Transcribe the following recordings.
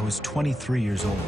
I was 23 years old.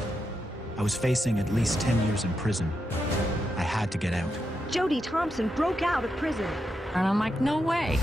I was facing at least 10 years in prison. I had to get out. Jody Thompson broke out of prison. And I'm like, no way.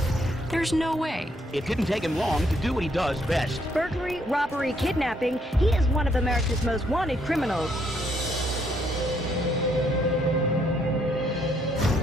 There's no way. It didn't take him long to do what he does best. Burglary, robbery, kidnapping. He is one of America's most wanted criminals.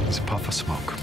It's a puff of smoke.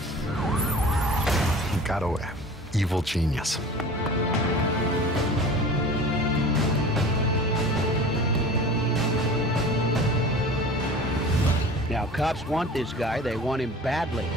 He got away. Evil genius. Now, cops want this guy. They want him badly.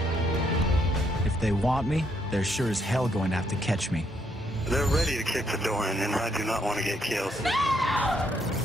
If they want me, they're sure as hell going to have to catch me. They're ready to kick the door in, and I do not want to get killed. No!